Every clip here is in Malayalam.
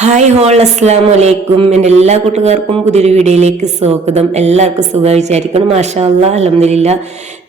ഹായ് ഹോൾ അസ്സാം വലൈക്കും എന്റെ എല്ലാ കൂട്ടുകാർക്കും പുതിയൊരു വീഡിയോയിലേക്ക് സ്വാഗതം. എല്ലാവർക്കും സുഖം വിചാരിക്കണം മാഷാ അല്ലാ അലഹമില്ല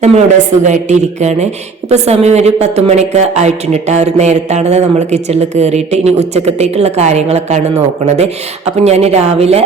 നമ്മളിവിടെ സുഖമായിട്ട് ഇരിക്കുകയാണ് ഇപ്പോൾ സമയം ഒരു പത്ത് മണിക്ക് ആയിട്ടുണ്ട് കേട്ടോ ഒരു നേരത്താണ് നമ്മൾ കിച്ചണിൽ കയറിയിട്ട് ഇനി ഉച്ചക്കത്തേക്കുള്ള കാര്യങ്ങളൊക്കെയാണ് നോക്കുന്നത് അപ്പം ഞാൻ രാവിലെ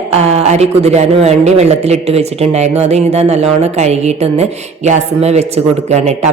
അരി കുതിരാനും വേണ്ടി വെള്ളത്തിലിട്ട് വെച്ചിട്ടുണ്ടായിരുന്നു. അത് ഇനി ഇതാ നല്ലോണം കഴുകിയിട്ടൊന്ന് ഗ്യാസുമ്മ വെച്ച് കൊടുക്കുകയാണ് കേട്ടോ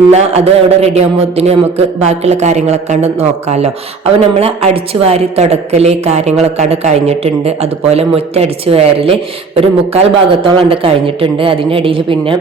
എന്നാൽ അത് അവിടെ റെഡി ആകുമ്പോഴത്തേന് നമുക്ക് ബാക്കിയുള്ള കാര്യങ്ങളൊക്കെ കണ്ട് നോക്കാമല്ലോ അപ്പോൾ നമ്മൾ അടിച്ചു വാരി തുടക്കൽ കാര്യങ്ങളൊക്കെ കണ്ട് കഴിഞ്ഞിട്ടുണ്ട്. അതുപോലെ മുറ്റടിച്ചു വാരൽ ഒരു മുക്കാൽ ഭാഗത്തോളം ഉണ്ട് കഴിഞ്ഞിട്ടുണ്ട്. അതിന്റെ ഇടയിൽ പിന്നെ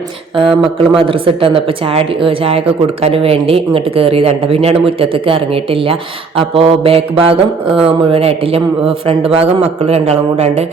മക്കൾ മദ്രസ ഇട്ട് വന്നപ്പോൾ ചായ ചായ ഒക്കെ കൊടുക്കാനും വേണ്ടി ഇങ്ങോട്ട് കയറിയതുണ്ട് പിന്നെയാണ് മുറ്റത്തേക്ക് ഇറങ്ങിയിട്ടില്ല. അപ്പോൾ ബാക്ക് ഭാഗം മുഴുവനായിട്ടില്ല. ഫ്രണ്ട് ഭാഗം മക്കൾ രണ്ടാളും കൂടാണ്ട്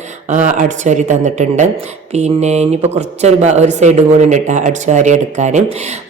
അടിച്ചു വരി തന്നിട്ടുണ്ട്. പിന്നെ ഇനിയിപ്പോൾ കുറച്ചൊരു ഒരു സൈഡും കൂടി ഉണ്ട് കേട്ടോ അടിച്ചു വാരി എടുക്കാൻ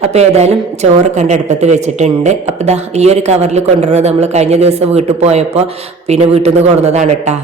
അപ്പോൾ ഏതായാലും ചോറ് കണ്ട് അടുപ്പത്ത് വെച്ചിട്ടുണ്ട്. അപ്പോൾ ദാ ഈ ഒരു കവറിൽ കൊണ്ടുവരുന്നത് നമ്മൾ കഴിഞ്ഞ ദിവസം വീട്ടിൽ പോയപ്പോൾ പിന്നെ വീട്ടിൽ നിന്ന് കൊണ്ടുവന്നതാണ് കേട്ടോ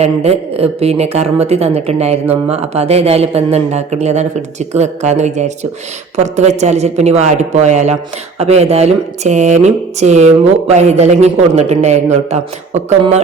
രണ്ട് പിന്നെ കർമ്മത്തി തന്നിട്ടുണ്ടായിരുന്നു അമ്മ അപ്പോൾ അത് ഏതായാലും ഇപ്പം ഇന്ന് ഉണ്ടാക്കണില്ല. അതാണ് ഫ്രിഡ്ജിക്ക് വെക്കാമെന്ന് വിചാരിച്ചു. പുറത്ത് വെച്ചാൽ ചിലപ്പോൾ ഇനി വാടിപ്പോയാലോ. അപ്പോൾ ഏതായാലും ചേനയും ചേമ്പും വഴുതളങ്ങി കൊണ്ടുവന്നിട്ടുണ്ടായിരുന്നു കേട്ടോ ഒക്കെ അമ്മ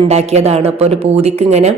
ഉണ്ടാക്കിയതാണ്. അപ്പോൾ ഒരു പൂതിക്ക് ഇങ്ങനെ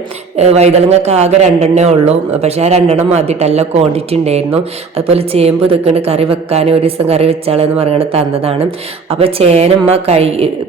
വഴുതളങ്ങൊക്കെ ആകെ രണ്ടെണ്ണേ ഉള്ളൂ. പക്ഷേ ആ രണ്ടെണ്ണം മതിയിട്ടല്ല ക്വാണ്ടിറ്റി ഉണ്ടായിരുന്നു. അതുപോലെ ചേമ്പ് ഇതൊക്കെ കറി വെക്കാൻ ഒരു ദിവസം കറി വെച്ചാളെന്ന് പറഞ്ഞാണ് തന്നതാണ്. അപ്പോൾ ചേനമ്മ കൈ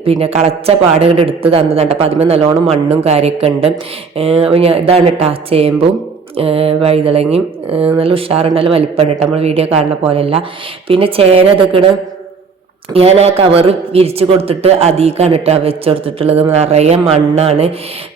പിന്നെ കളച്ച പാടുകൾ എടുത്ത് തന്നതാണ്. അപ്പോൾ അതിന്മേൽ നല്ലോണം മണ്ണും കാര്യമൊക്കെ ഉണ്ട്. ഇതാണ് കേട്ടോ ചേമ്പും ഏഹ്, നല്ല ഉഷാറുണ്ട് നല്ല വലിപ്പമുണ്ട് നമ്മൾ വീഡിയോ കാണുന്ന പോലെയല്ല. പിന്നെ ചേന ഇതൊക്കെ ഞാൻ ആ കവറ് വിരിച്ചു കൊടുത്തിട്ട് അതിക്കാണ് കേട്ടോ വെച്ച് കൊടുത്തിട്ടുള്ളത് നിറയെ മണ്ണാണ്.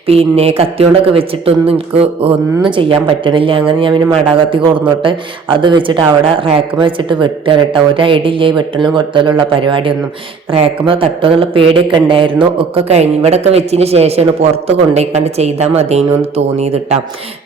പിന്നെ കത്തിയോണ്ടൊക്കെ വെച്ചിട്ടൊന്നും എനിക്ക് ഒന്നും ചെയ്യാൻ പറ്റണില്ല. അങ്ങനെ ഞാൻ പിന്നെ മടാകത്തി കൊടുന്നോട്ട് അത് വെച്ചിട്ട് അവിടെ റാക്കുമ വെച്ചിട്ട് വെട്ടുകയാണ് കേട്ടോ ഒരു ഐഡിയ ഇല്ല വെട്ടലും കൊടുത്തലുള്ള പരിപാടിയൊന്നും. റേക്കുമ തട്ടോ എന്നുള്ള പേടിയൊക്കെ ഉണ്ടായിരുന്നു. ഒക്കെ കഴിഞ്ഞ് ഇവിടെയൊക്കെ വെച്ചതിന് ശേഷമാണ് പുറത്ത് കൊണ്ടുപോയിക്കാണ്ട് ചെയ്താൽ മതിയെന്നു തോന്നിയത് കേട്ടോ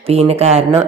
പിന്നെ കാരണം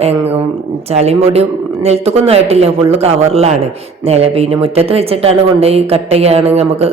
ചളിമുടി നിലത്തൊക്കൊന്നും ആയിട്ടില്ല ഫുള്ള് കവറിലാണ്. നില പിന്നെ മുറ്റത്ത് വെച്ചിട്ടാണ് കൊണ്ടുപോയി കട്ട് ചെയ്യുകയാണെങ്കിൽ നമുക്ക്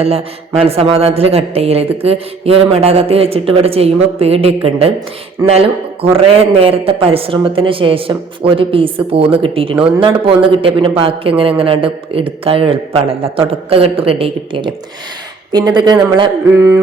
അല്ല മനസമാധാനത്തിൽ കട്ട് ചെയ്യില്ല ഇതൊക്കെ ഈ ഒരു മടാകത്തി വെച്ചിട്ട് ഇവിടെ ചെയ്യുമ്പോൾ പേടിയൊക്കെ ഉണ്ട്. എന്നാലും കുറേ നേരത്തെ പരിശ്രമത്തിന് ശേഷം ഒരു പീസ് പോന്ന് കിട്ടിയിട്ടുണ്ട്. ഒന്നാണ് പോന്ന് കിട്ടിയാൽ പിന്നെ ബാക്കി അങ്ങനെ എങ്ങനെയാണ്ട് എടുക്കാൻ എളുപ്പമാണല്ലോ തുടക്കം കെട്ട് റെഡി കിട്ടിയാൽ പിന്നെ ഇതൊക്കെ നമ്മൾ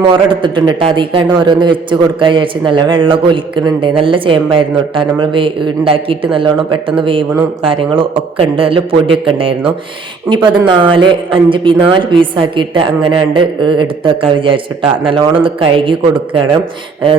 മുറെടുത്തിട്ടുണ്ട് കേട്ടോ അതിൽ കണ്ട് ഓരോന്ന് വെച്ച് കൊടുക്കാൻ വിചാരിച്ച് നല്ല വെള്ളം കൊലിക്കുന്നുണ്ട് നല്ല ചേമ്പായിരുന്നു കേട്ടോ നമ്മൾ വേ ഉണ്ടാക്കിയിട്ട് നല്ലോണം പെട്ടെന്ന് വേവണും കാര്യങ്ങളും ഒക്കെ ഉണ്ട്. നല്ല പൊടിയൊക്കെ ഉണ്ടായിരുന്നു. ഇനിയിപ്പോൾ അത് നാല് അഞ്ച് പീ നാല് പീസാക്കിയിട്ട് അങ്ങനെ ഉണ്ട് എടുത്ത് വെക്കാൻ വിചാരിച്ചു കേട്ടോ നല്ലോണം ഒന്ന് കഴുകി കൊടുക്കുകയാണ്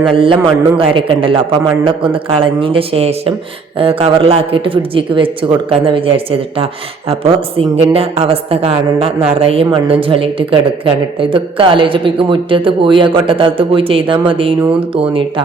നല്ല മണ്ണും കാര്യമൊക്കെ ഉണ്ടല്ലോ. അപ്പോൾ മണ്ണൊക്കെ ഒന്ന് കളഞ്ഞതിന്റെ ശേഷം കവറിലാക്കിയിട്ട് ഫ്രിഡ്ജിക്ക് വെച്ച് കൊടുക്കാമെന്നാണ് വിചാരിച്ചത് കേട്ടോ അപ്പോൾ സിങ്കിന്റെ അവസ്ഥ കാണണ്ട. നിറയെ മണ്ണും ചൊലിയിട്ട് കിടക്കുകയാണ് കേട്ടോ ഇതൊക്കെ ആലോചിച്ചപ്പോൾ എനിക്ക് മുറ്റത്ത് പോയി ആ കൊട്ടത്താലത്ത് പോയി ചെയ്താൽ മതിയെന്ന് എന്ന് തോന്നിയിട്ടാ.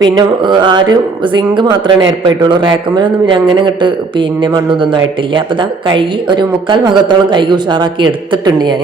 പിന്നെ ആര് സിങ്ക് മാത്രമേ ഏർപ്പെട്ടുള്ളൂ റാക്കമ്മലൊന്നും പിന്നെ അങ്ങനെ കിട്ട് പിന്നെ മണ്ണൊന്നും ആയിട്ടില്ല. അപ്പോൾ ഇതാ കഴുകി ഒരു മുക്കാൽ ഭാഗത്തോളം കഴുകി ഉഷാറാക്കി എടുത്തിട്ടുണ്ട് ഞാൻ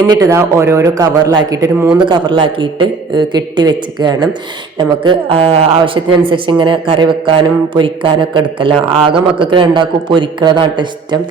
എന്നിട്ട് ഇതാ ഓരോരോ കവറിലാക്കിയിട്ട് ഒരു മൂന്ന് കവറിലാക്കിയിട്ട് കെട്ടി വെച്ചിരിക്കുകയാണ്. നമുക്ക് ആവശ്യത്തിനനുസരിച്ച് ഇങ്ങനെ കറി വെക്കാനും പൊരിക്കാനൊക്കെ എടുക്കലോ. ആകെ മക്കൾക്ക് രണ്ടാക്കും പൊരിക്കണതാണ് ഇഷ്ടം.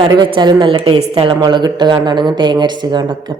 കറി വെച്ചാലും നല്ല ടേസ്റ്റാണ് മുളക് ഇട്ട് കണ്ടാണെങ്കിൽ തേങ്ങ അരച്ച് കണ്ടൊക്കെ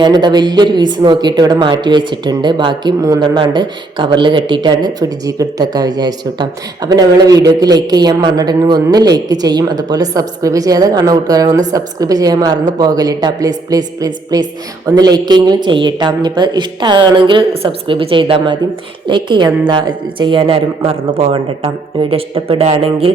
ഞാനിതാ വലിയൊരു പീസ് നോക്കിയിട്ട് ഇവിടെ മാറ്റി വെച്ചിട്ടുണ്ട്. ബാക്കി മൂന്നെണ്ണാണ്ട് കവറിൽ കവറിൽ കെട്ടിയിട്ടാണ് ഫ്രിഡ്ജിലേക്ക് എടുത്തൊക്കെ വിചാരിച്ചു കേട്ടോ. അപ്പം നമ്മളെ വീഡിയോക്ക് ലൈക്ക് ചെയ്യാൻ മറന്നിട്ടുണ്ടെങ്കിൽ ഒന്ന് ലൈക്ക് ചെയ്യും. അതുപോലെ സബ്സ്ക്രൈബ് ചെയ്യാതെ കാണാൻ കൂട്ടുകാരെ ഒന്ന് സബ്സ്ക്രൈബ് ചെയ്യാൻ മറന്നു പോകലിട്ടാ പ്ലീസ് പ്ലീസ് പ്ലീസ് പ്ലീസ് ഒന്ന് ലൈക്ക് എങ്കിലും ചെയ്യട്ടാ ഇനിയിപ്പോൾ ഇഷ്ടമാണെങ്കിൽ സബ്സ്ക്രൈബ് ചെയ്താൽ മതി. ലൈക്ക് ചെയ്യാൻ എന്താ ചെയ്യാൻ ആരും മറന്നു പോകണ്ട കേട്ടോ. വീഡിയോ ഇഷ്ടപ്പെടുകയാണെങ്കിൽ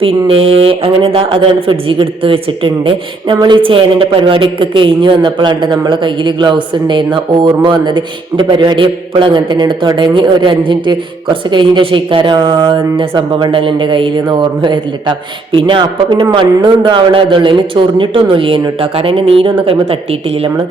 പിന്നെ അങ്ങനെ ഇതാ അതാണ് ഫ്രിഡ്ജിൽ എടുത്ത് വെച്ചിട്ടുണ്ട്. നമ്മൾ ഈ ചേനന്റെ പരിപാടിയൊക്കെ കഴിഞ്ഞ് വന്നപ്പോഴാണ് നമ്മളെ കയ്യിൽ ഗ്ലൗസ് ഉണ്ടായിരുന്ന ഓർമ്മ വന്നത്. എന്റെ പരിപാടി എപ്പോഴും അങ്ങനെ തന്നെയാണ്. തുടങ്ങി ഒരു അഞ്ച് മിനിറ്റ് കുറച്ച് കഴിഞ്ഞിട്ട് ഷെയ്ക്കാരാന്ന സംഭവം ഉണ്ടല്ലോ എന്റെ കയ്യിൽ നിന്ന് ഓർമ്മ വരില്ല പിന്നെ അപ്പം പിന്നെ മണ്ണും ഇതാവണ ഇതുള്ളൂ. ഇനി ചൊറിഞ്ഞിട്ടൊന്നും ഇല്ല കേട്ടോ കാരണം എന്റെ നീരൊന്നും കൈമ തട്ടിയിട്ടില്ല. നമ്മൾ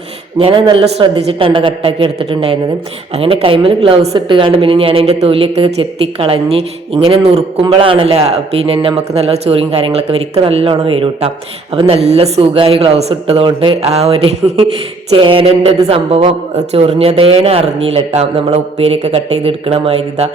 ഞാൻ നല്ല ശ്രദ്ധിച്ചിട്ടാണ് കട്ടാക്കി എടുത്തിട്ടുണ്ടായിരുന്നത്. അങ്ങനെ കൈമൽ ഗ്ലൗസ് ഇട്ട് കാണും പിന്നെ ഞാൻ എന്റെ തൊലിയൊക്കെ ചെത്തി കളഞ്ഞ് ഇങ്ങനെ നുറുക്കുമ്പോഴാണല്ലോ പിന്നെ നമുക്ക് നല്ല ചൊറിയും കാര്യങ്ങളൊക്കെ വരിക്ക് നല്ലോണം വരും കേട്ടോ അപ്പം നല്ല സുഖമായി ഗ്ലൗസ് ഇട്ടതുകൊണ്ട് ആ ഒരു ചേനന്റെ ഇത് സംഭവം ചൊറിഞ്ഞതേനെ അറിഞ്ഞില്ല കേട്ടോ. നമ്മളെ ഉപ്പേരിയൊക്കെ കട്ട് ചെയ്ത് എടുക്കണ മാതിരി ഇതാ.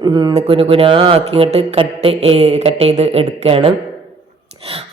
ഉം, കുനു കുനാ ആക്കി ഇങ്ങോട്ട് കട്ട് കട്ട് ചെയ്ത് എടുക്കുകയാണ്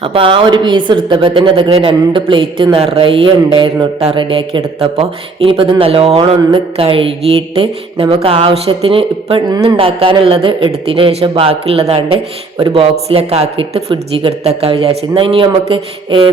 അപ്പോൾ ആ ഒരു പീസ് എടുത്തപ്പോൾ തന്നെ അതൊക്കെ രണ്ട് പ്ലേറ്റ് നിറയെ ഉണ്ടായിരുന്നു കേട്ടോ റെഡിയാക്കി എടുത്തപ്പോൾ ഇനിയിപ്പോൾ ഇത് നല്ലോണം ഒന്ന് കഴുകിയിട്ട് നമുക്ക് ആവശ്യത്തിന് ഇപ്പം ഇന്ന് ഉണ്ടാക്കാനുള്ളത് എടുത്തതിന് ശേഷം ബാക്കിയുള്ളതാണ്ട് ഒരു ബോക്സിലൊക്കെ ആക്കിയിട്ട് ഫ്രിഡ്ജിൽ എടുത്തേക്കാൻ വിചാരിച്ചു. എന്നാൽ ഇനി നമുക്ക്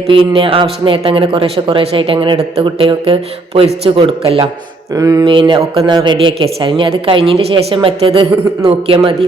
പിന്നെ ആവശ്യം നേരത്തെ അങ്ങനെ കുറേശ്ശെ കുറേശ്ശെ ആയിട്ട് അങ്ങനെ എടുത്ത് കുട്ടികൾക്ക് പൊരിച്ച് കൊടുക്കല്ലോ. പിന്നെ ഒക്കെ ഒന്ന് റെഡിയാക്കി വെച്ചാൽ ഇനി അത് കഴിഞ്ഞതിന് ശേഷം മറ്റേത് നോക്കിയാൽ മതി.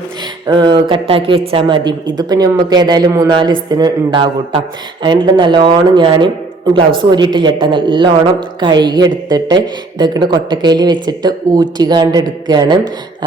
കട്ടാക്കി വെച്ചാൽ മതി. ഇതിപ്പോൾ നമുക്ക് ഏതായാലും മൂന്നാൽ ദിവസത്തിന് ഉണ്ടാകും കേട്ടോ അങ്ങനെ നല്ലോണം ഞാൻ ഗ്ലൗസ് ഊരിയിട്ടില്ല കേട്ടോ നല്ലോണം കഴുകി എടുത്തിട്ട് ഇതൊക്കെ കൊട്ടക്കയിൽ വെച്ചിട്ട് ഊറ്റികാണ്ട് എടുക്കുകയാണ്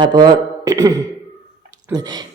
അപ്പോൾ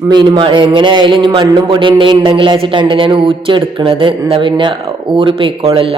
മീൻ എങ്ങനെ ആയാലും ഇനി മണ്ണും പൊടി ഉണ്ടെങ്കിൽ ഉണ്ടെങ്കിൽ വെച്ചിട്ടാണ് ഞാൻ ഊറ്റി എടുക്കുന്നത് എന്നാ പിന്നെ ഊറി പോയിക്കോളല്ല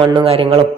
മണ്ണും കാര്യങ്ങളും.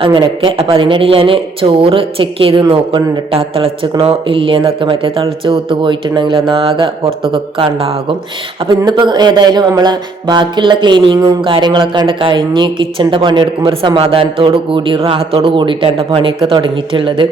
അങ്ങനെയൊക്കെ. അപ്പം അതിനിടയിൽ ഞാൻ ചോറ് ചെക്ക് ചെയ്ത് നോക്കുന്നുണ്ട് കേട്ടോ തിളച്ചിക്കണോ ഇല്ലയെന്നൊക്കെ മറ്റേ തിളച്ച് കൂത്ത് പോയിട്ടുണ്ടെങ്കിൽ ഒന്നാകെ പുറത്തൊക്കെ ഉണ്ടാകും. അപ്പം ഇന്നിപ്പോൾ ഏതായാലും നമ്മളെ ബാക്കിയുള്ള ക്ലീനിങ്ങും കാര്യങ്ങളൊക്കെ ഉണ്ട് കഴിഞ്ഞ് കിച്ചണിന്റെ പണിയെടുക്കുമ്പോൾ ഒരു സമാധാനത്തോട് കൂടി റാഹത്തോട് കൂടിയിട്ടാണ് പണിയൊക്കെ തുടങ്ങിയിട്ടുള്ളത്.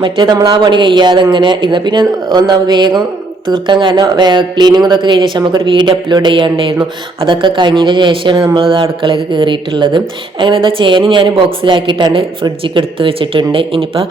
മറ്റേ നമ്മൾ ആ പണി കഴിയാതെ ഇങ്ങനെ ഇന്ന് പിന്നെ ഒന്നാമത് വേഗം തീർക്കാൻ കാരണം ക്ലീനിങ് ഇതൊക്കെ കഴിഞ്ഞ ശേഷം നമുക്കൊരു വീഡിയോ അപ്ലോഡ് ചെയ്യാണ്ടായിരുന്നു അതൊക്കെ കഴിഞ്ഞതിന് ശേഷമാണ് നമ്മൾ അടുക്കളയ്ക്ക് കയറിയിട്ടുള്ളത്. അങ്ങനെ എന്താ ചേന ഞാൻ ബോക്സിലാക്കിയിട്ടാണ് ഫ്രിഡ്ജിക്ക് എടുത്ത് വെച്ചിട്ടുണ്ട്. ഇനിയിപ്പോൾ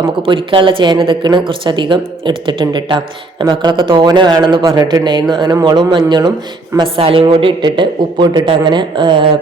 നമുക്ക് പൊരിക്കാനുള്ള ചേന ഇതൊക്കെയാണ് കുറച്ചധികം എടുത്തിട്ടുണ്ട് കേട്ടോ മക്കളൊക്കെ തോന വേണമെന്ന് പറഞ്ഞിട്ടുണ്ടായിരുന്നു. അങ്ങനെ മുളകും മഞ്ഞളും മസാലയും കൂടി ഇട്ടിട്ട് ഉപ്പ് ഇട്ടിട്ട് അങ്ങനെ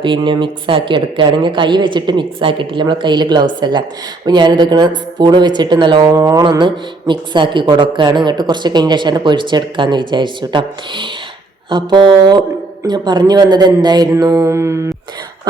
പിന്നെ മിക്സ് ആക്കി എടുക്കുകയാണെങ്കിൽ കൈ വെച്ചിട്ട് മിക്സ് ആക്കിയിട്ടില്ല നമ്മളെ കയ്യിൽ ഗ്ലൗസ് അല്ല അപ്പോൾ ഞാനിതൊക്കെ സ്പൂൺ വെച്ചിട്ട് നല്ലോണം ഒന്ന് മിക്സ് ആക്കി കൊടുക്കുകയാണ്. എന്നിട്ട് കുറച്ച് കഴിഞ്ഞ ശേഷം പൊരിച്ചെടുക്കാമെന്ന് വിചാരിച്ചു കേട്ടോ അപ്പോൾ ഞാൻ പറഞ്ഞു വന്നത് എന്തായിരുന്നു?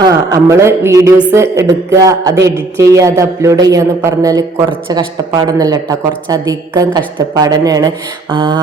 ആ നമ്മൾ വീഡിയോസ് എടുക്കുക അത് എഡിറ്റ് ചെയ്യുക അത് അപ്ലോഡ് ചെയ്യുക എന്ന് പറഞ്ഞാൽ കുറച്ച് കഷ്ടപ്പാടൊന്നല്ല കേട്ടോ കുറച്ചധികം കഷ്ടപ്പാട് തന്നെയാണ്.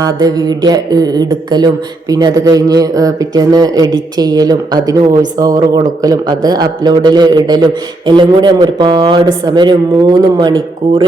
അത് വീഡിയോ എടുക്കലും പിന്നെ അത് കഴിഞ്ഞ് പിറ്റേന്ന് എഡിറ്റ് ചെയ്യലും അതിന് വോയിസ് ഓവർ കൊടുക്കലും അത് അപ്ലോഡിൽ ഇടലും എല്ലാം കൂടി നമ്മൾ ഒരുപാട് സമയം മൂന്ന് മണിക്കൂർ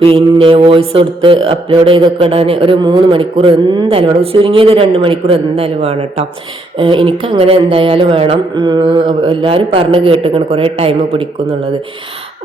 പിന്നെ വോയിസ് കൊടുത്ത് അപ്ലോഡ് ചെയ്തൊക്കെ ഇടാൻ ഒരു മൂന്ന് മണിക്കൂർ എന്തായാലും വേണം. ചുരുങ്ങിയത് രണ്ട് മണിക്കൂർ എന്തായാലും വേണം കേട്ടോ എനിക്ക് അങ്ങനെ എന്തായാലും വേണം. എല്ലാവരും പറഞ്ഞ് കേട്ടിരിക്കണം കുറേ ടൈം പിടിക്കും എന്നുള്ളത്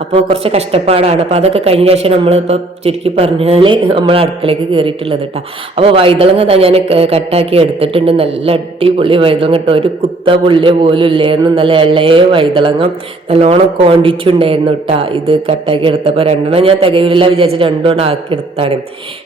അപ്പോൾ കുറച്ച് കഷ്ടപ്പാടാണ്. അപ്പോൾ അതൊക്കെ കഴിഞ്ഞ ശേഷം നമ്മളിപ്പോൾ ചുരുക്കി പറഞ്ഞാൽ നമ്മൾ അടുക്കളയ്ക്ക് കയറിയിട്ടുള്ളത് കേട്ടോ അപ്പോൾ വൈതളങ്ങ താ ഞാൻ കട്ടാക്കി എടുത്തിട്ടുണ്ട്. നല്ല അടിപൊളി വൈതളങ്ങ കേട്ടോ ഒരു കുത്ത പുള്ളിയെ പോലും ഇല്ലായിരുന്നു. നല്ല ഇളയ വൈതളങ്ങ നല്ലോണം കോണ്ടിച്ചുണ്ടായിരുന്നു കേട്ടോ ഇത് കട്ടാക്കി എടുത്തപ്പോൾ രണ്ടെണ്ണം ഞാൻ തികയില്ല വിചാരിച്ച് രണ്ടെണ്ണം ആക്കി എടുത്താണ്.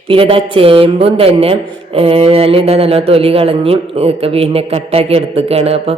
പിന്നെ ഇതാ ചേമ്പും തന്നെ നല്ല എന്താ നല്ല തൊലി കളഞ്ഞ് പിന്നെ കട്ടാക്കി എടുത്തേക്കാണ്. അപ്പോൾ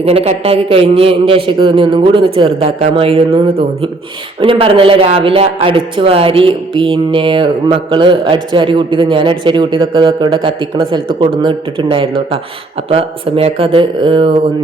ഇങ്ങനെ കട്ടാക്കി കഴിഞ്ഞ് എന്റെ ശേഷം തോന്നി ഒന്നും കൂടി ഒന്ന് ചെറുതാക്കാമായിരുന്നു എന്ന് തോന്നി. ഞാൻ പറഞ്ഞല്ലോ രാവിലെ അടിച്ചു വാരി പിന്നെ മക്കൾ അടിച്ചു വാരി കൂട്ടിയത് ഞാൻ അടിച്ചു വാരി കൂട്ടിയതൊക്കെ ഇതൊക്കെ ഇവിടെ കത്തിക്കണ സ്ഥലത്ത് കൊടുന്ന് ഇട്ടിട്ടുണ്ടായിരുന്നു കേട്ടോ അപ്പോൾ സമയമൊക്കെ അത്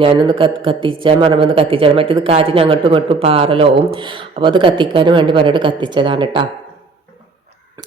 ഞാനൊന്ന് കത്ത് കത്തിച്ചാൽ മറന്നൊന്ന് കത്തിച്ചാൽ മറ്റേത് കാറ്റിന് അങ്ങോട്ടും ഇങ്ങോട്ടും പാറലോവും. അപ്പോൾ അത് കത്തിക്കാനും വേണ്ടി പറഞ്ഞിട്ട് കത്തിച്ചതാണ് കേട്ടോ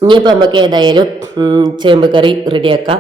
ഇനിയിപ്പോൾ നമുക്ക് ഏതായാലും ചേമ്പ് കറി റെഡിയാക്കാം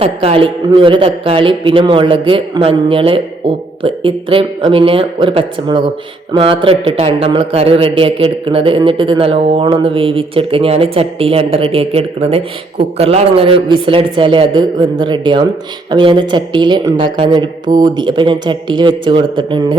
തക്കാളി ഒരു തക്കാളി പിന്നെ മുളക് മഞ്ഞൾ ഉപ്പ് ഇത്രയും പിന്നെ ഒരു പച്ചമുളകും മാത്രം ഇട്ടിട്ടാണ് നമ്മൾ കറി റെഡിയാക്കി എടുക്കുന്നത്. എന്നിട്ട് ഇത് നല്ലോണം ഒന്ന് വേവിച്ചെടുക്കുക. ഞാൻ ചട്ടിയിൽ അണ്ട റെഡിയാക്കി എടുക്കുന്നത്. കുക്കറിലാണെങ്കിൽ വിസിലടിച്ചാൽ അത് വെന്ത് റെഡിയാവും. അപ്പോൾ ഞാൻ ചട്ടിയിൽ ഉണ്ടാക്കാൻ ഒരു പൂതി. അപ്പോൾ ഞാൻ ചട്ടിയിൽ വെച്ച് കൊടുത്തിട്ടുണ്ട്.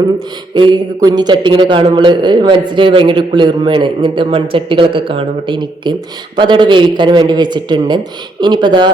ഈ കുഞ്ഞു ചട്ടി ഇങ്ങനെ കാണുമ്പോൾ മനസ്സിൽ ഭയങ്കര കുളിർമയാണ്. ഇങ്ങനത്തെ മൺചട്ടികളൊക്കെ കാണുമ്പോൾ എനിക്ക്. അപ്പോൾ അതവിടെ വേവിക്കാൻ വേണ്ടി വെച്ചിട്ടുണ്ട്. ഇനിയിപ്പോൾ അതാ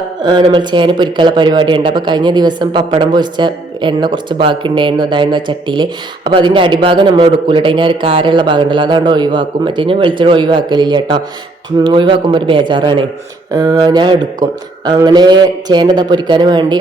നമ്മൾ ചേന പൊരിക്കാനുള്ള പരിപാടിയുണ്ട്. അപ്പോൾ കഴിഞ്ഞ ദിവസം പപ്പടം പൊരിച്ച എണ്ണ കുറച്ച് ബാക്കി ഉണ്ടായിരുന്നു അതായിരുന്നു ആ ചട്ടിയിൽ അപ്പോൾ അതിന്റെ അടിഭാഗം നമ്മൾ എടുക്കൂല കേട്ടോ അതിന്റെ ആ ഒരു കാരമുള്ള ഭാഗം ഉണ്ടല്ലോ അതുകൊണ്ട് ഒഴിവാക്കും. മറ്റേ വെളിച്ചെണ്ണ ഒഴിവാക്കലില്ല കേട്ടോ ഒഴിവാക്കുമ്പോൾ ഒരു ബേജാറാണ്. ഞാൻ എടുക്കും. അങ്ങനെ ചേന ഇതാ പൊരിക്കാൻ വേണ്ടി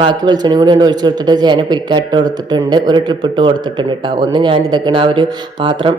ബാക്കി വെളിച്ചെണ്ണയും കൂടി കൊണ്ട് ഒഴിച്ചു കൊടുത്തിട്ട് ചേന പൊരിക്കാട്ട് കൊടുത്തിട്ടുണ്ട്. ഒരു ട്രിപ്പ് ഇട്ട് കൊടുത്തിട്ടുണ്ട് കേട്ടോ ഒന്ന് ഞാൻ ഇതൊക്കെ ആ ഒരു പാത്രം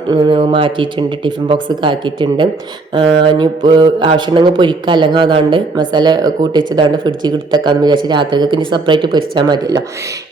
മാറ്റിയിട്ടുണ്ട് ടിഫിൻ ബോക്സ് ആക്കിയിട്ടുണ്ട്. ഇനി ആവശ്യമുണ്ടെങ്കിൽ പൊരിക്കുക അല്ലെങ്കിൽ അതാണ്ട് മസാല കൂട്ടി വെച്ചതാണ്ട് ഫ്രിഡ്ജിൽ എടുത്തേക്കാന്ന് വിചാരിച്ച് രാത്രിക്ക് ഇനി സെപ്പറേറ്റ് പൊരിച്ചാൽ മതിയല്ലോ.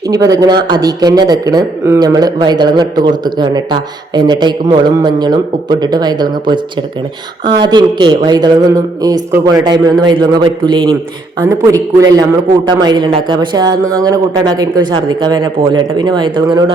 ഇനിയിപ്പോൾ അതൊക്കെ അതിക്ക് തന്നെ അതൊക്കെ നമ്മൾ വൈതളങ്ങ ഇട്ട് കൊടുത്തേക്കാണ് കേട്ടോ എന്നിട്ടേക്ക് മുളും മഞ്ഞളും ഉപ്പിട്ടിട്ട് വൈതളങ്ങ പൊരിച്ചെടുക്കുകയാണ്. ആദ്യം എനിക്ക് വൈതളങ്ങൊന്നും സ്കൂൾ പോകുന്ന ടൈമിലൊന്നും വൈതളങ്ങ പറ്റൂലേ ഇനിയും അന്ന് പൊരിക്കൂലല്ല നമ്മൾ കൂട്ടാൻ മൈദിലുണ്ടാക്കുക പക്ഷെ അന്ന് അങ്ങനെ കൂട്ടാണ്ടാക്കാൻ എനിക്കൊരു ഛർദ്ദിക്കാൻ വരെ പോലെ കേട്ടോ. പിന്നെ വൈദ്യുതങ്ങനോട്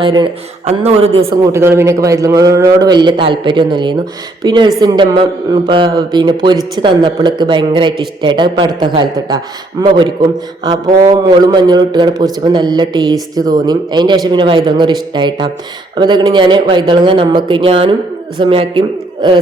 അന്ന് ഒരു ദിവസം കൂട്ടിക്കൊണ്ട് പിന്നെ എനിക്ക് വൈതളങ്ങനോട് വലിയ താല്പര്യമൊന്നുമില്ലായിരുന്നു. പിന്നെ ഒരു ദിവസം എന്റെ അമ്മ ഇപ്പോൾ പിന്നെ പൊരിച്ച് തന്നപ്പോഴൊക്കെ ഭയങ്കരമായിട്ട് ഇഷ്ടമായിട്ട് ഇപ്പം അടുത്ത കാലത്ത് കേട്ടോ അമ്മ പൊരിക്കും. അപ്പോൾ മോളും മഞ്ഞളും ഇട്ടുകൾ പൊരിച്ചപ്പോൾ നല്ല ടേസ്റ്റ് തോന്നി. അതിന്റെ ശേഷം പിന്നെ വൈതളങ്ങ ഒരു ഇഷ്ടമായിട്ടാണ് അപ്പോൾ ഇതൊക്കെ ഞാൻ വൈതളങ്ങ നമുക്ക് ഞാനും സമയാക്കിയും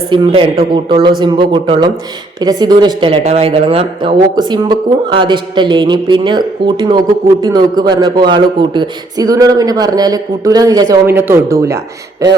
സിംബ കേട്ടോ കൂട്ടുള്ളൂ സിംബു കൂട്ടുള്ളൂ. പിന്നെ സിധുവിന് ഇഷ്ടമല്ല കേട്ടോ വൈതളങ്ങ ഓക്ക് സിംബക്കും ആദ്യം ഇഷ്ടമല്ലേ. ഇനി പിന്നെ കൂട്ടി നോക്ക് കൂട്ടി നോക്ക് പറഞ്ഞപ്പോൾ ആൾ കൂട്ടുക. സിധുവിനോട് പിന്നെ പറഞ്ഞാൽ കൂട്ടൂലെന്ന് വിചാരിച്ചാൽ ഓമിനെ തൊടൂല.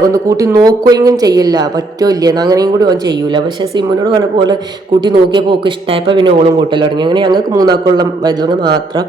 ഒന്ന് കൂട്ടി നോക്കുകയും ചെയ്യില്ല. പറ്റുമില്ല അങ്ങനെയും കൂടി ഓൻ ചെയ്യൂല. പക്ഷെ സിമ്മിനോട് പറഞ്ഞ പോലെ കൂട്ടി നോക്കിയപ്പോൾ ഓക്ക് ഇഷ്ടമായപ്പോൾ പിന്നെ ഓളും കൂട്ടൽ തുടങ്ങി. അങ്ങനെ ഞങ്ങൾക്ക് മൂന്നാക്കുള്ള വൈതളങ്ങ മാത്രം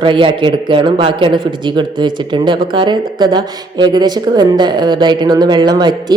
ഫ്രൈ ആക്കി എടുക്കുകയാണ്. ബാക്കിയാണ് ഫ്രിഡ്ജിക്ക് എടുത്ത് വെച്ചിട്ടുണ്ട്. അപ്പോൾ കറി കഥ ഏകദേശം ഏകദേശമൊക്കെ വെന്ത ഇതായിട്ടുണ്ട്. ഒന്ന് വെള്ളം വറ്റി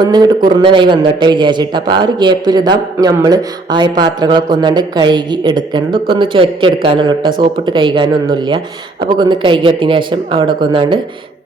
ഒന്നിങ്ങോട്ട് കുറുന്നനായി വന്നിട്ടുണ്ട്. വന്നോട്ടെ വിചാരിച്ചിട്ട്. അപ്പോൾ ആ ഒരു ഗ്യാപ്പിൽ ഇതാ നമ്മൾ ആ പാത്രങ്ങളൊക്കെ ഒന്നാണ്ട് കഴുകി എടുക്കണം. ഇതൊക്കെ ഒന്ന് ചുരറ്റെടുക്കാനുള്ള കേട്ടോ സോപ്പിട്ട് കഴുകാനൊന്നുമില്ല. അപ്പോൾ ഒന്ന് കഴുകിയതിന് ശേഷം അവിടെ ഒക്കെ ഒന്നാണ്ട്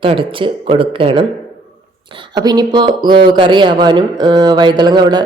തുടച്ച് കൊടുക്കണം. അപ്പോൾ ഇനിയിപ്പോൾ കറിയാവാനും വൈതളങ്ങ അവിടെ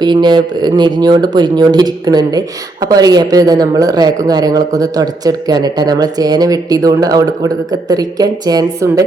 പിന്നെ പിന്നെ നെരിഞ്ഞുകൊണ്ട് ഇരിക്കുന്നുണ്ട് അപ്പോൾ ഒരു ഗ്യാപ്പ് ഇതാ നമ്മൾ റാക്കും കാര്യങ്ങളൊക്കെ ഒന്ന് തുടച്ചെടുക്കുകയാണ് കേട്ടോ. നമ്മൾ ചേന വെട്ടിയതുകൊണ്ട് അവിടെ ഇവിടെയൊക്കെ തെറിക്കാൻ ചാൻസ് ഉണ്ട്.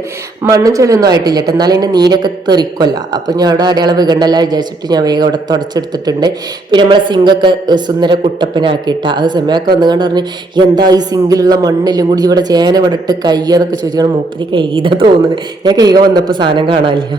മണ്ണും ചെളിയൊന്നും ആയിട്ടില്ല കേട്ടോ. എന്നാലും എന്റെ നീരൊക്കെ തെറിക്കുമല്ല അപ്പോൾ ഞാൻ അവിടെ അടയാളം വികണ്ടല്ല വിചാരിച്ചിട്ട് ഞാൻ വേഗം അവിടെ തുടച്ചെടുത്തിട്ടുണ്ട്. പിന്നെ നമ്മളെ സിങ്കൊക്കെ സുന്ദര കുട്ടപ്പനാക്കിയിട്ട. അത് സമയമൊക്കെ വന്നു പറഞ്ഞു എന്താ ഈ സിങ്കിലുള്ള മണ്ണെല്ലാം കൂടി ഇവിടെ ചേന ഇവിടെ ഇട്ട് കയ്യെന്നൊക്കെ ചോദിച്ചാൽ മൂപ്പര് കൈതാ തോന്നുന്നത്. ഞാൻ കൈക വന്നപ്പോൾ സാധനം കാണാനില്ല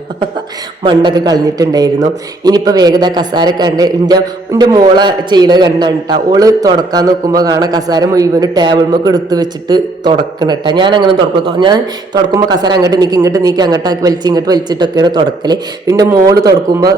മണ്ണൊക്കെ കളഞ്ഞിട്ടുണ്ടായിരുന്നു. ഇനിയിപ്പോൾ വേഗത കസാര കണ്ട് എന്റെ എന്റെ മോളെ ചെയ്യണ കണ്ടാണ് ഓൾ തുടക്കാൻ നോക്കുമ്പോൾ കാണാം കസാര മുഴുവൻ ടേബിൾമൊക്കെ എടുത്ത് വെച്ചിട്ട് തുടക്കണം കേട്ടോ ഞാൻ അങ്ങനെ തുടക്കും ഞാൻ തുടക്കുമ്പോൾ കസാര അങ്ങോട്ട് നീക്കി ഇങ്ങോട്ട് നീക്കി അങ്ങോട്ട് വലിച്ച് ഇങ്ങോട്ട് വലിച്ചിട്ടൊക്കെയാണ് തുടക്കൽ. പിന്നെ മോൾ തുടക്കുമ്പോൾ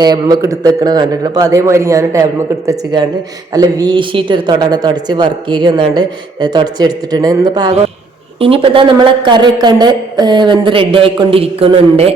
ടേബിൾമൊക്കെ എടുത്ത് വെക്കണ കണ്ടിട്ടുണ്ട്. അപ്പോൾ അതേമാതിരി ഞാൻ ടേബിൾമൊക്കെ എടുത്ത് വെച്ചുകാണ്ട് നല്ല വീശിയിട്ട് ഒരു തുടച്ച് വർക്ക് ഏരിയ ഒന്നാണ്ട് തുടച്ചെടുത്തിട്ടുണ്ട് ഇന്ന് പാകം ഇനിയിപ്പോൾ ഇതാ നമ്മളെ കറിയൊക്കെ ഉണ്ട് വെന്ത് റെഡി ആയിക്കൊണ്ടിരിക്കുന്നുണ്ട്.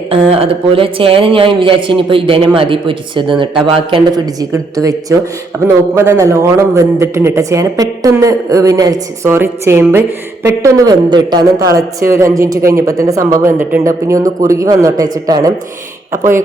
അതുപോലെ ചേന ഞാൻ വിചാരിച്ചു ഇനിയിപ്പോൾ ഇതന്നെ മതി പൊരിച്ചത് കേട്ടോ ബാക്കിയാണ്ട് ഫ്രിഡ്ജിക്ക് എടുത്ത് വെച്ചു. അപ്പോൾ നോക്കുമ്പോൾ അത് നല്ലോണം വെന്തിട്ടുണ്ട് കേട്ടോ ചേന പെട്ടെന്ന് പിന്നെ സോറി ചേമ്പ് പെട്ടെന്ന് വെന്തിട്ട് അന്ന് തിളച്ച് ഒരു അഞ്ച് മിനിറ്റ് കഴിഞ്ഞപ്പോൾ തന്നെ സംഭവം വെന്തിട്ടുണ്ട്. അപ്പം ഇനി ഒന്ന് കുറുകി വന്നോട്ടെ വെച്ചിട്ടാണ്.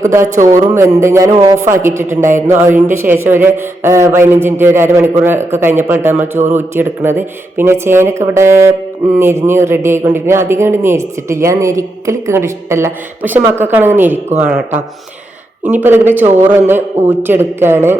ഇതാ ചോറും വെന്ത് ഞാൻ ഓഫ് ആക്കിയിട്ടിട്ടുണ്ടായിരുന്നു. അതിന്റെ ശേഷം ഒരു ആ, പതിനഞ്ച് മിനിറ്റ് ഒരു അരമണിക്കൂർ ഒക്കെ കഴിഞ്ഞപ്പോഴാണ് നമ്മൾ ചോറ് ഊറ്റിയെടുക്കുന്നത്. പിന്നെ ചേനൊക്കെ ഇവിടെ നെരിഞ്ഞ് റെഡി ആയിക്കൊണ്ടിരിക്കുന്നത് അധികം കണ്ട് നെരിച്ചിട്ടില്ല. നെരിക്കലൊക്കെ കണ്ട് ഇഷ്ടമല്ല പക്ഷെ മക്കൾക്കാണെങ്കിൽ നെരിക്കുവാണ് കേട്ടോ. ഇനിയിപ്പോൾ അതിങ്ങനെ ചോറൊന്ന് ഊറ്റിയെടുക്കുകയാണ്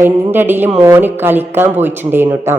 അതിന്റെ അടിയിൽ മോന് കളിക്കാൻ പോയിട്ടുണ്ടായിരുന്നു കേട്ടോ.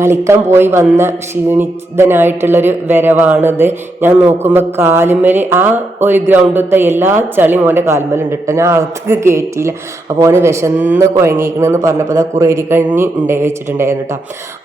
കളിക്കാൻ പോയി വന്ന ക്ഷീണിതനായിട്ടുള്ളൊരു വരവാണത്. ഞാൻ നോക്കുമ്പോൾ കാലുമേൽ ആ ഒരു ഗ്രൗണ്ടിലത്തെ എല്ലാ ചളിയും ഓന്റെ കാലുമേലുണ്ട് കേട്ടോ ഞാൻ അകത്തേക്ക് കയറ്റിയില്ല അപ്പോൾ ഓന് വിശന്ന് കുഴങ്ങിക്കണമെന്ന് പറഞ്ഞപ്പോൾ ഇതാ കുറേരി കഞ്ഞി ഉണ്ടായി വെച്ചിട്ടുണ്ടായിരുന്നു കേട്ടോ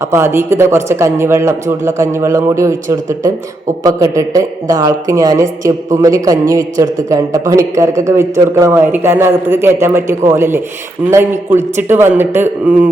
അപ്പോൾ അതിലേക്ക് ഇതാ കുറച്ച് കഞ്ഞിവെള്ളം ചൂടുള്ള കഞ്ഞിവെള്ളം കൂടി ഒഴിച്ചു കൊടുത്തിട്ട് ഉപ്പൊക്കെ ഇട്ടിട്ട് ഇതാൾക്ക് ഞാൻ സ്റ്റെപ്പുമേൽ കഞ്ഞി വെച്ചു കൊടുത്തിക്കാണ് കേട്ടോ പണിക്കാർക്കൊക്കെ വെച്ചു കൊടുക്കണ മാതിരി. കാരണം അകത്തേക്ക് കയറ്റാൻ പറ്റിയ കോലല്ലേ. എന്നാൽ ഇനി കുളിച്ചിട്ട് വന്നിട്ട്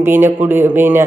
പിന്നെ കുടി പിന്നെ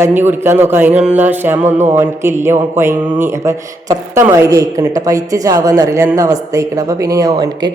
കഞ്ഞി കുടിക്കാൻ നോക്കാം അതിനുള്ള ക്ഷമ ഒന്നും ഓനക്കില്ല ഓൻ കൊയങ്ങി. അപ്പം ചത്തമാതിരി അയക്കണം കേട്ടോ പൈച്ച് ചാവാന്നറിയില്ല എന്ന അവസ്ഥ അയക്കണം അപ്പം പിന്നെ ഞാൻ ഓനക്ക്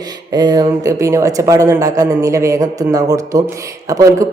പിന്നെ ഒച്ചപ്പാടൊന്നും ഉണ്ടാക്കാൻ നിന്നില്ല. വേഗം തിന്നാൻ കൊടുത്തു. അപ്പോൾ എനിക്ക്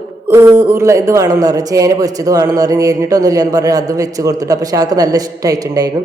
ഉരുള ഇത് വേണമെന്ന് പറഞ്ഞു. ചേന പൊരിച്ചത് വേണമെന്ന് പറഞ്ഞു. എരിഞ്ഞിട്ടൊന്നുമില്ല എന്ന് പറഞ്ഞു. അതും വെച്ച് കൊടുത്തിട്ട് അപ്പോൾ ഷാക്ക് നല്ല ഇഷ്ടമായിട്ടുണ്ടായിരുന്നു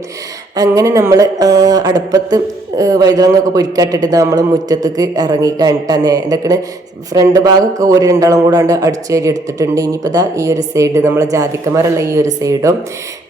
അങ്ങനെ നമ്മൾ അടുപ്പത്ത് വഴുതളങ്ങൊക്കെ പൊരിക്കാട്ടിട്ട് നമ്മൾ മുറ്റത്തേക്ക് ഇറങ്ങി കണ്ടിട്ടാണ് ഇതൊക്കെ ഫ്രണ്ട് ഭാഗമൊക്കെ ഒരു രണ്ടാളും കൂടാണ്ട് അടിച്ചു കയറി എടുത്തിട്ടുണ്ട്. ഇനിയിപ്പോൾ ഇതാ ഈ ഒരു സൈഡ് നമ്മളെ ജാതിക്കന്മാരുള്ള ഈ ഒരു സൈഡും.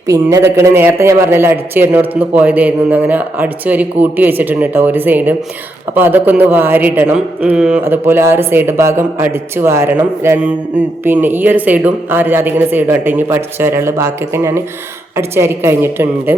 പിന്നെ അതൊക്കെ നേരത്തെ ഞാൻ പറഞ്ഞല്ലോ അടിച്ചു വരുന്നിടത്തുനിന്ന് പോയതായിരുന്നു. അങ്ങനെ അടിച്ചു വരി കൂട്ടി വെച്ചിട്ടുണ്ട് കേട്ടോ ഒരു സൈഡ്. അപ്പോൾ അതൊക്കെ ഒന്ന് വാരിടണം. അതുപോലെ ആ ഒരു സൈഡ് ഭാഗം അടിച്ചു വാരണം. പിന്നെ ഈ ഒരു സൈഡും ആ ഒരു ജാതിക്കുന്ന സൈഡും ആട്ടെ ഇനി പഠിച്ചു വരാനുള്ളത്. ബാക്കിയൊക്കെ ഞാൻ അടിച്ചാരി കഴിഞ്ഞിട്ടുണ്ട്.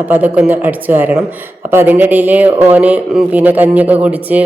അപ്പോൾ അതൊക്കെ ഒന്ന് അടിച്ചു വരണം. അപ്പോൾ അതിന്റെ ഇടയിൽ ഓന് പിന്നെ കഞ്ഞിയൊക്കെ കുടിച്ച്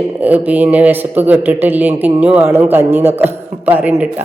പിന്നെ വിശപ്പ് കെട്ടിട്ടില്ല. എനിക്ക് ഇഞ്ഞു വേണം കഞ്ഞി എന്നൊക്കെ പറയുന്നുണ്ട് കേട്ടോ.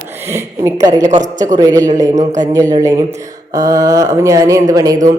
എനിക്കറിയില്ല. കുറച്ച് കുറേരിയല്ലുള്ളേനും കഞ്ഞിയല്ലുള്ളേനും അപ്പോൾ ഞാൻ എന്ത് പണി ചെയ്തു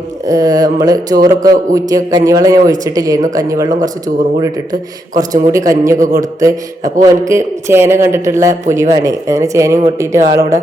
നമ്മൾ ചോറൊക്കെ ഊറ്റിയ കഞ്ഞിവെള്ളം ഞാൻ ഒഴിച്ചിട്ടില്ലായിരുന്നു. കഞ്ഞിവെള്ളം കുറച്ച് ചോറും കൂടി ഇട്ടിട്ട് കുറച്ചും കൂടി കഞ്ഞിയൊക്കെ കൊടുത്ത് അപ്പോൾ എനിക്ക് ചേന കണ്ടിട്ടുള്ള പൊലിവാണ്. അങ്ങനെ ചേനയും കൊട്ടിയിട്ട് ആളവിടെ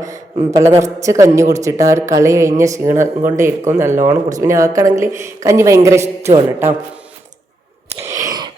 പള്ള നിറച്ച് കഞ്ഞി കുടിച്ചിട്ട് ആ ഒരു കളി കഴിഞ്ഞ ക്ഷീണം കൊണ്ടേയിരിക്കും. നല്ലോണം കുടിച്ചു. പിന്നെ ആൾക്കാണെങ്കിൽ കഞ്ഞി ഭയങ്കര ഇഷ്ടമാണ് കേട്ടോ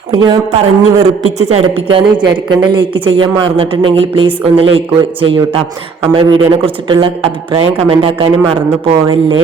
അപ്പൊ ഞാൻ പറഞ്ഞ് വെറുപ്പിച്ച് ചടപ്പിക്കാന്ന് വിചാരിക്കേണ്ട. ലൈക്ക് ചെയ്യാൻ മറന്നിട്ടുണ്ടെങ്കിൽ പ്ലീസ് ഒന്ന് ലൈക്ക് ചെയ്യൂട്ടാ. നമ്മുടെ വീഡിയോനെ കുറിച്ചിട്ടുള്ള അഭിപ്രായം കമന്റ് ആക്കാനും മറന്നു പോവല്ലേ.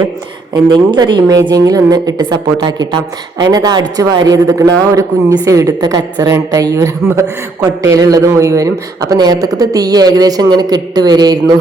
എന്തെങ്കിലും ഒരു ഇമേജെങ്കിലും ഒന്ന് ഇട്ട് സപ്പോർട്ട് ആക്കിട്ടാ. അതിനത് അടിച്ചു വാരിയത് നിൽക്കുന്ന ആ ഒരു കുഞ്ഞ് സൈഡത്തെ കച്ചറ കേട്ടോ ഈ ഒരു കൊട്ടയിലുള്ളത് മുഴുവനും. അപ്പൊ നേരത്തെ തീ ഏകദേശം ഇങ്ങനെ കെട്ട് വരെയായിരുന്നു.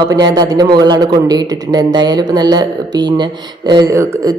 അപ്പൊ ഞാൻ അതിന്റെ മുകളിലാണ് കൊണ്ടുപോയിട്ടിട്ടുണ്ട്. എന്തായാലും ഇപ്പൊ നല്ല പിന്നെ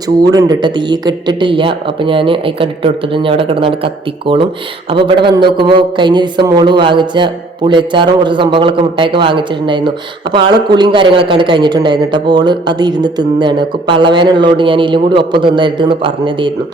ചൂടുണ്ട് കേട്ടോ. തീ കെട്ടിട്ടില്ല. അപ്പൊ ഞാൻ അതിൽ ഇട്ട് കൊടുത്തിട്ടുണ്ട്. ഞാൻ അവിടെ കിടന്നാണ്ട് കത്തിക്കോളും. അപ്പൊ ഇവിടെ വന്ന് നോക്കുമ്പോൾ കഴിഞ്ഞ ദിവസം മോൾ വാങ്ങിച്ച പുളിയച്ചാറും കുറച്ച് സംഭവങ്ങളൊക്കെ മുട്ടായൊക്കെ വാങ്ങിച്ചിട്ടുണ്ടായിരുന്നു. അപ്പോൾ ആൾ കുളിയും കാര്യങ്ങളൊക്കെയാണ് കഴിഞ്ഞിട്ടുണ്ടായിരുന്നു കേട്ടോ. അപ്പോൾ അത് ഇരുന്ന് തിന്നാണ്. പള്ളവേന ഉള്ളതുകൊണ്ട് ഞാൻ ഇതിലും കൂടി ഒപ്പം തിന്നരുത് എന്ന് പറഞ്ഞതായിരുന്നു.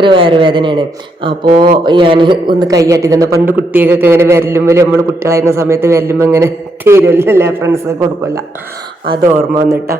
ഒരു വയറുവേദനയാണ്. അപ്പോൾ ഞാൻ ഒന്ന് കൈയാട്ടി തന്നെ. പണ്ട് കുട്ടികൾക്കൊക്കെ ഇങ്ങനെ വിരലുമ്പോൾ നമ്മൾ കുട്ടികളായിരുന്ന സമയത്ത് വിരലുമ്പോൾ ഇങ്ങനെ തീരുമല്ല ഫ്രണ്ട്സ് കൊടുക്കുമല്ല അത് ഓർമ്മ വന്നിട്ടാ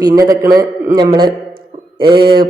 പിന്നെ ഇതൊക്കെയാണ് നമ്മൾ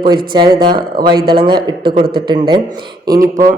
പൊരിച്ചാൽ ഇതാ വൈതളങ്ങ ഇട്ട് കൊടുത്തിട്ടുണ്ട്. ഇനിയിപ്പോൾ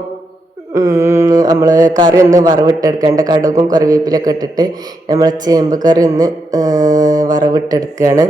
നമ്മൾ കറി ഒന്ന് വറവിട്ടെടുക്കേണ്ട കടുകും കറിവേപ്പിലൊക്കെ ഇട്ടിട്ട് നമ്മൾ ചേമ്പ് കറി ഒന്ന് വറവിട്ടെടുക്കുകയാണ്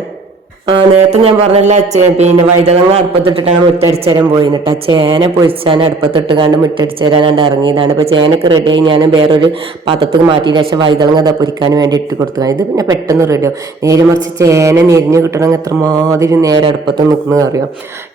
നേരത്തെ ഞാൻ പറഞ്ഞല്ല പിന്നെ വൈതളങ്ങ അടുപ്പത്തിട്ടിട്ടാണ് മുറ്റടിച്ചേരാൻ പോയി കേട്ടോ ചേന പൊരിച്ചാൻ അടുപ്പത്തിട്ട് കണ്ട് മുറ്റടിച്ച് തരാനാണ്ട് ഇറങ്ങിയതാണ്. ഇപ്പൊ ചേനക്ക് റെഡി ആയി. ഞാൻ വേറൊരു പാത്രത്തിൽ മാറ്റി ശേഷം വൈതളങ്ങ അതാ പൊരിക്കാൻ വേണ്ടി ഇട്ട് കൊടുത്തു ഇത് പിന്നെ പെട്ടെന്ന് റെഡിയോ നേരെ മറിച്ച് ചേന നെരിഞ്ഞ് കിട്ടണമെങ്കിൽ എത്രമാതിരി നേരെ അടുപ്പത്ത് നിൽക്കുന്നത് അറിയാം?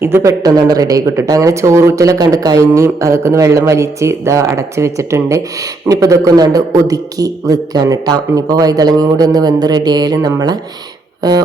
ഇത് പെട്ടെന്നാണ് റെഡി ആയി കിട്ടിട്ട് അങ്ങനെ ചോറൂറ്റലൊക്കെ കണ്ട് കഴിഞ്ഞ് അതൊക്കെ ഒന്ന് വെള്ളം വലിച്ച് ഇതാ അടച്ച് വെച്ചിട്ടുണ്ട്. ഇനിയിപ്പോൾ ഇതൊക്കെ ഒന്നാണ്ട് ഒതുക്കി വെക്കുകയാണ് കേട്ടോ ഇനിയിപ്പോൾ വൈതളങ്ങയും കൂടി ഒന്ന് വെന്ത് റെഡി ആയാലും നമ്മളെ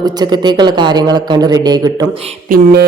ഉച്ചക്കത്തേക്കുള്ള കാര്യങ്ങളൊക്കെ കണ്ട് റെഡിയായി കിട്ടും. പിന്നെ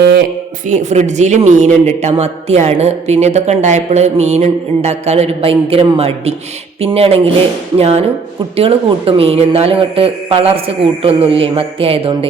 ഫ്രിഡ്ജിൽ മീനുണ്ട് കേട്ടോ മത്തിയാണ്. പിന്നെ ഇതൊക്കെ ഉണ്ടായപ്പോൾ മീൻ ഉണ്ടാക്കാൻ ഒരു ഭയങ്കര മടി. പിന്നെ ആണെങ്കിൽ ഞാനും കുട്ടികൾ കൂട്ടും മീൻ. എന്നാലും ഇങ്ങോട്ട് വളർച്ച കൂട്ടൊന്നുമില്ലേ മത്തി ആയതുകൊണ്ട്.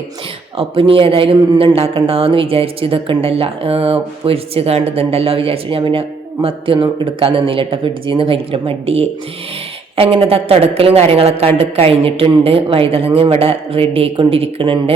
അപ്പം ഇനി ഏതായാലും ഇന്ന് ഉണ്ടാക്കണ്ടെന്ന് വിചാരിച്ചു ഇതൊക്കെ ഉണ്ടല്ലോ പൊരിച്ച് കാണ്ട് ഇതുണ്ടല്ലോ വിചാരിച്ചു ഞാൻ പിന്നെ മത്തിയൊന്നും എടുക്കാൻ നിന്നില്ല കേട്ടോ ഫ്രിഡ്ജിൽ നിന്ന് ഭയങ്കര മടിയെ. ദാ തുടക്കലും കാര്യങ്ങളൊക്കെ കണ്ട് കഴിഞ്ഞിട്ടുണ്ട്. വൈതളങ്ങ ഇവിടെ റെഡി ആയിക്കൊണ്ടിരിക്കുന്നുണ്ട്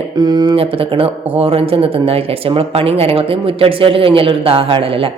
അപ്പോൾ ഇതൊക്കെ ഓറഞ്ച് ഒന്ന് തിന്നാ വിചാരിച്ചു. നമ്മളെ പണിയും കാര്യങ്ങളൊക്കെ മുറ്റടിച്ചാൽ കഴിഞ്ഞാൽ ഒരു ദാഹമാണല്ലോ അല്ലേ?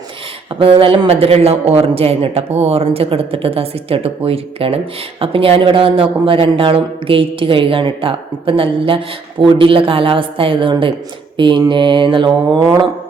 അപ്പോൾ നല്ല മധുരമുള്ള ഓറഞ്ച് ആയിരുന്നു കേട്ടോ. അപ്പോൾ ഓറഞ്ചൊക്കെ എടുത്തിട്ട് ഇതാ സിറ്റോട്ട് പോയിരിക്കുകയാണ് അപ്പോൾ ഞാനിവിടെ വന്ന് നോക്കുമ്പോൾ രണ്ടാളും ഗേറ്റ് കഴുകാണ് കേട്ടോ. ഇപ്പം നല്ല പൊടിയുള്ള കാലാവസ്ഥ ആയതുകൊണ്ട് പിന്നെ നല്ലോണം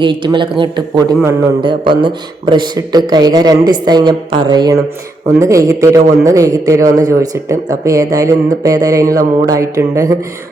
ഗേറ്റുമ്മലൊക്കെ ഇട്ട് പൊടി മണ്ണുണ്ട്. അപ്പോൾ ഒന്ന് ബ്രഷ് ഇട്ട് കഴുകാൻ രണ്ട് ദിവസമായി ഞാൻ പറയണം. ഒന്ന് കഴുകിത്തരുമോ ഒന്ന് കഴുകിത്തരുമോ എന്ന് ചോദിച്ചിട്ട്. അപ്പോൾ ഏതായാലും ഇന്നിപ്പോൾ ഏതായാലും അതിനുള്ള മൂഡായിട്ടുണ്ട്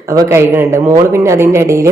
അപ്പോൾ കഴുകണുണ്ട്. മോൾ പിന്നെ അതിന്റെ ഇടയിൽ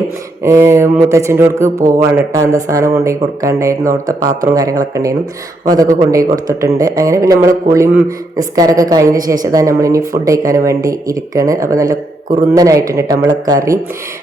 മുത്തച്ഛന്റെ അടുക്ക് പോവാണ് കേട്ടോ. എന്താ സാധനം കൊണ്ടുപോയി കൊടുക്കാണ്ടായിരുന്നു. അവിടുത്തെ പാത്രവും കാര്യങ്ങളൊക്കെ ഉണ്ടായിരുന്നു. അപ്പോൾ അതൊക്കെ കൊണ്ടുപോയി കൊടുത്തിട്ടുണ്ട്. അങ്ങനെ പിന്നെ നമ്മൾ കുളിയും നിസ്കാരമൊക്കെ കഴിഞ്ഞ ശേഷം തന്നെ നമ്മളിനി ഫുഡ് കഴിക്കാൻ വേണ്ടി ഇരിക്കുകയാണ് അപ്പോൾ നല്ല കുറുന്നനായിട്ടുണ്ട് നമ്മളെ കറി.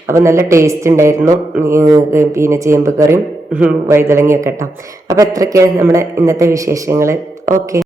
അപ്പം നല്ല ടേസ്റ്റ് ഉണ്ടായിരുന്നു. പിന്നെ ചേമ്പ് കറിയും ഉം, വഴുതലങ്ങയൊക്കെ കേട്ടോ അപ്പോൾ എത്രയൊക്കെയാണ് നമ്മുടെ ഇന്നത്തെ വിശേഷങ്ങൾ ഓക്കെ